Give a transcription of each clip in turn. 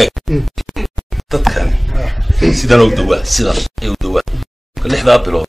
eeg dadkan sidan u dawaa sidaas ay u dawaa marka lixdaa bilood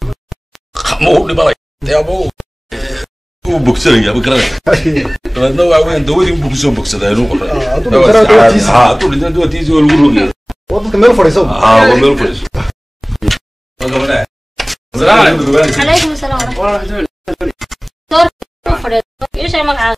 ma u dhimanay dee ama uu uu bogsanaya ma garanaysa dabeedna waa weyn dawadii unbuu kusoo bogsadaa inuu qoray hadduu dhintana dawadiisa. ha hadduu dhintana dawatiisi waa lagu rogaya waa dadka meel fadhiisa ha waa meel fadhiiso waa gabadha السلام عليكم. عليكم السلام ورحمة والله حدول الله وبركاته ايش المقعد؟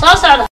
soo socda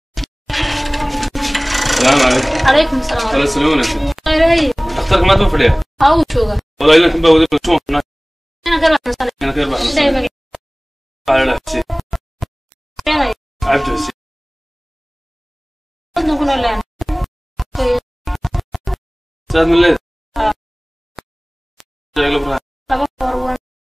asalaamu calaykum calaykum salaam wala salaam wanaagsan khayray dhakhtarka maanta u fadhiya haa uu jooga walaa ilan xun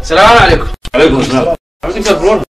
السلام عليكم عليكم السلام عبدك البرور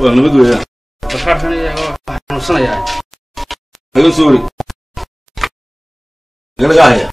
والله نبدو يا أنا يا laga soori lagalaga haya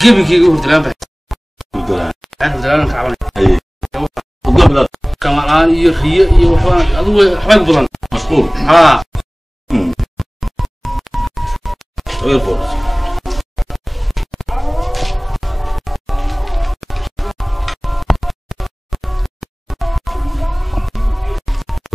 gebinkeyga hurdalaankacabankamal-aan iyo riyo iyo adigu waxbaa ku badan mashquul haa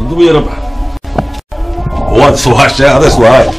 dubu yara bax waad suwaashee adees waaye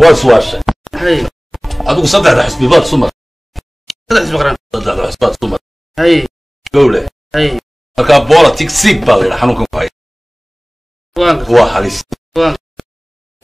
waa iswaashay adigu saddexda xisbibaad sumar xisbaad sumar gowle markaa bolatic siig baa layidhaa xanuunkan ku waa halis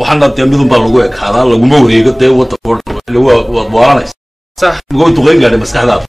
waxana dee midunbaa lagu ekaadaa laguma wareego dee waddanko waad waalanaysa mugoo duqayn gaadhay maskaxdaada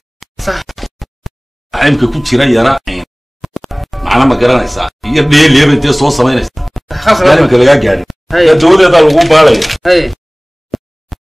caymka ku jira yana macna ma garanaysaa iyo dheeliyaba intee soo samaynaysaa gaalimka lagaa gaadhin yaa dawadeedaa lagu baalaya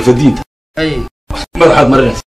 الفدين أي. مدحد مرنس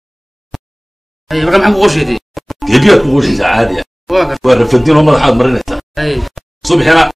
أي رقم حق قوشيتي يبيك عادي يعني. واقر الفدين ومدحد مرنس أي. صبحنا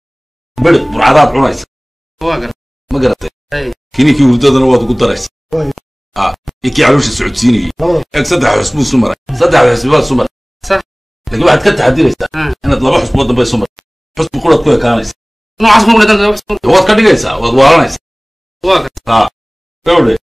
بدت برعادات عنايس واقر ما قرأتي أي. كيني كي وردادنا واد قدرس آه. يكي علوش السعودسيني آه. صدح حسبون سمر صدح حسبون سمر صح. لكن واحد آه. أنا طلب حسبون ضبي سمر حسب كل كوي كانيس نوع عصبون لدن حسبون واد واد وارانيس آه. قولي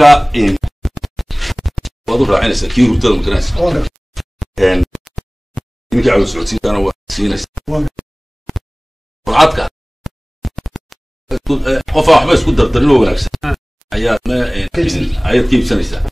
markaa eh, waad u raacinaysaa kii hurdada maganaysa ninkii cawda socodsiintana waa siinaysaa. Qurcadka eh, qofaa waxba isku dardarin oo wanaagsan. Ayaa eh, ayaad ka iibsanaysaa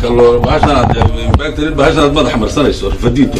kaloo bahashanaad baagtarin bahashanaad madax marsanayso rifadiintu.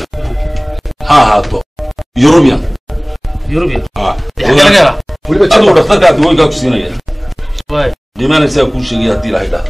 Ha ahaato. Yurubian yurubian ah. weliba dhaktarkaa dawooyinkaa ku siinaya dhimanaysaa kuu sheegaya haddii ilahay dhaha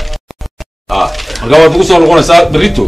ah marka waad ugu soo noqonaysaa berito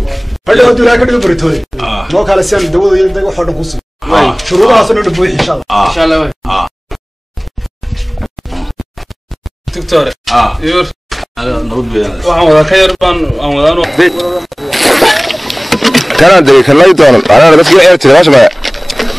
hadha hadduu ilaahay ka dhigo baritooy ah noo kale si aan dawada iyo daga waxoo dhan ku siin ah shuruudahaasoo dhan buuxi insha allah ah ان شاء الله واي ah دكتور ah يور nabad weeyaan waxaan wadaa ka yar baan aan wadaan kanaan degay kalay doonan anaa dadka ciyaar jiray maasha maya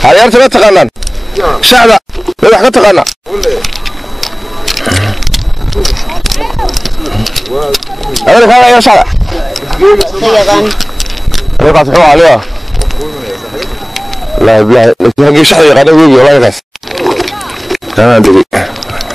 ciyaarta ma taqaanaan shacda ma wax ka هذا هذا يا شعب ريقاس حوا عليها لا لا لكن هنجي شحن يقعد ويجي والله يقعد أنا ادري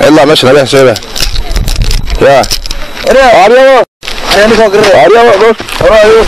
الا ماشي عليها شيبه يا اريو اريو اريو اريو اريو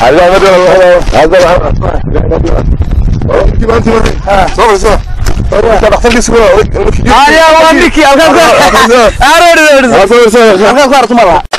اريو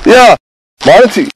اريو maalintii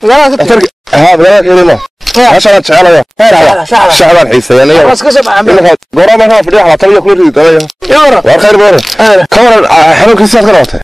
haa magaalada meeshaan jecelayo shacbaan xiiseeyagooraamaa fadhiya xalaatamiya kula rididaaya waar khayr boore ka waran xanuunkiisi aad ka dhabatay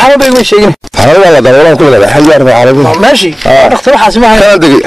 xanuunbay sheegin xanuunbaa la daboolaha ku leedahay xayaar baa calaamada meeshii dhaktar waxaas maaha kana degay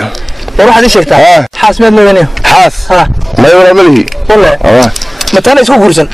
war waxaad ii sheegtaa xaas meed meedanaya xaas may walaa malihi wallahi mataana isku guursan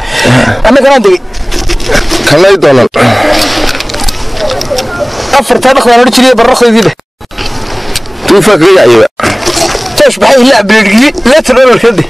anna kanaan degay kanay doonan أفرتها بخذ أنا رجلي برخ ذي به. توفك يا أيوة. تاش بحي اللعب بالرجلي لا تنور الكذي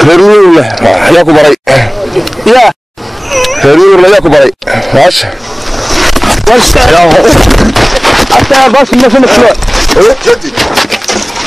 هرول ياكو بري. يا. هرول ياكو بري. ماشي ماشي يا حتى باش ما في نفلو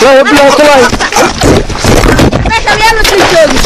لا يا بلا والله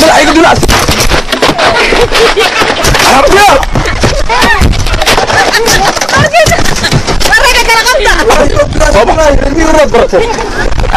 لا يا بلا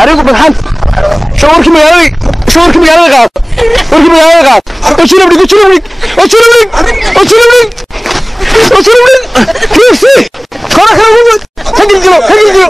أريكو بالحن شعورك مقالي شعورك مقالي غاب شعورك مقالي غاب وشيل بنيك وشيل بنيك وشيل بنيك وشيل بنيك وشيل بنيك كيف سي خلاص خلاص موجود هجل جلو هجل جلو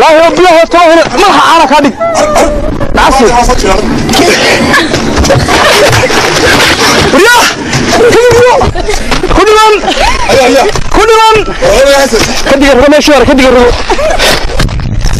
لا يا بالله توهنا ما راح أعرف هذه نعسي رياح هجل كلهم كلهم كدق الرمى شوار كدق الرمى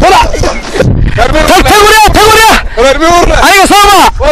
طلع تغوريا تغوريا أنا صوبا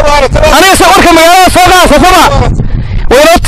أنا صورك مجالا صوبا صوبا ولد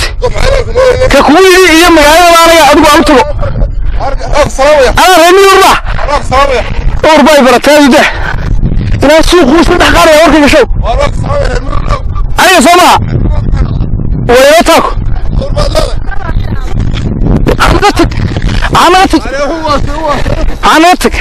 ككوي إيه مجالا أنا أبغى أمتلو أنا رمي وربا وربا يبرتها يده أنا سوق وسط حقاري أوركي شو. أنا صوبا ويلتك ka tag canoo tag canoo tag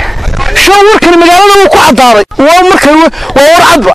show magaalada uu ku cadaaday. Waa markan waa warcadba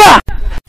yaa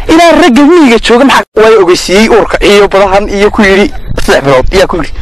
ilaa ragga miyiga jooga maxaa waa ogeysiiyey uurka? Iyo badahan iyo ku yidhi saddex bilood yaa ku yidhi.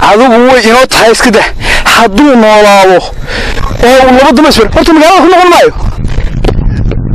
Adigu way inoo tahay iska dah hadduu noolaado oo uu laba dama isbel horta magaalada ku noqon maayo.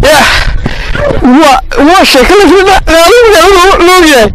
Yaa waa sheeka la filadaa magaalada loogayahay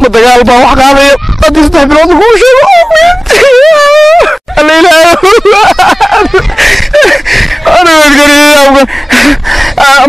ma dagaal baa wax qaadaya haddii saddex bilood kuu sheego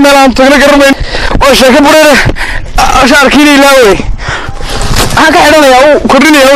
meel aan tagna garanayn waa sheeko bureere shaarkiina ilaawey maxaan ka xidhanayaa uu kordhinaya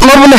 haddaba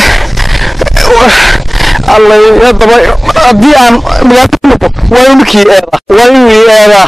haddii aan magaalada ku noqo waa inu markii eedaa waa inuu eedaa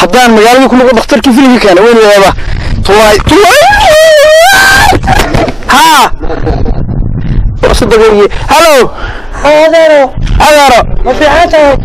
haddaan magaaladii ku noqo dhakhtarkii filimka keena waa inuu eedaa tulaay tulaay haa صدقني هلو هذا هذا ما في حاجة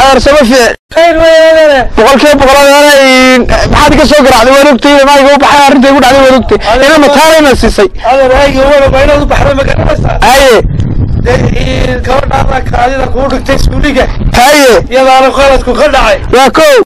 أنا سوى في خير وين بقول كيف بقول أنا بحد كسر قرع ذي ورقتي ما يقول بحر أنت يقول عليه ورقتي أنا متهاي ما سيسي هذا رايق هو بينه بحر ما كان هاي gabadha gabadhaana kaadida kuu dhigtay suuliga haye iyadaana qaladku ka dhacay waa kow.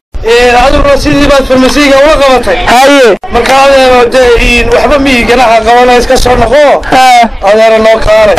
Aduguna sidii baad farmasiiga uga qabatay haye marka adeero dee waxba miyi ganaxa qabana iska soo noqoo adeero noo kaalay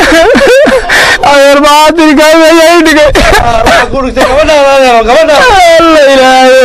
adeer maaadirgaamaya dhigay ku dhigtay gabadhaada adeero gabadhaa la ilaayo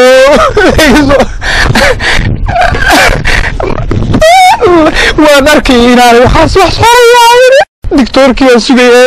waan arkay inaanay waxaas wax xorayaa dictoorkii aan sugaya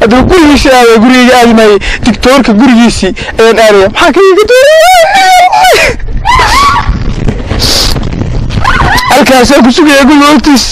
hadduu gurigiisa aada guriga aadi maayay dictoorka gurigiisii ayaan aadaya maxaa ka iga doonaya halkaasaan ku sugaya guriga hortiis.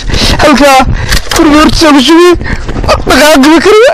Halkaa guriga hortiisaan ku sugaya dhaqaaqimi kariya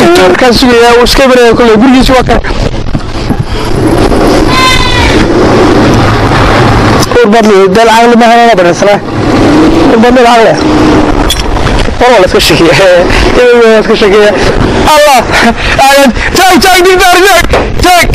dictoorkaan sugaya uu iska baraya kolley gurigiisi waa kan البدلي ده العامل ما هنا بدل اسمه البدلي العامل والله لا تكشكي أيوه تكشكي الله. أهلا تاك تاك دي تاك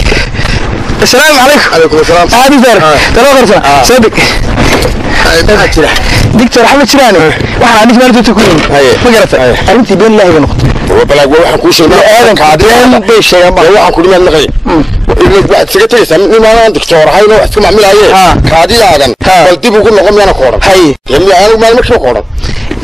السلام عليكم. عليكم السلام. آه، عادي آه. ترى صدق دكتور احمد شراني واحد عندك ما تكون ما قرأت. أنت الله ونقطة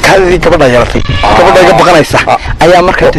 kaadidii gabadha yeelatay gabadha iga baqanaysa. Ayaa markaa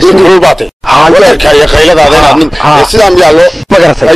ma garatay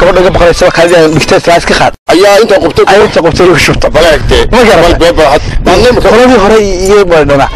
gabadha iga baqanaysa kaadidii aan dhigtay islaas ka qaad. Ayaa intaa qubtay ay inta qabtay lagu shubta baleegtee Ma garatay. bal beebahad maadnimka qoladii hore iyo baydhana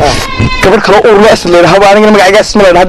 gabadh kale uur loo asleeyahay haba anigana magacigaas ma leedahay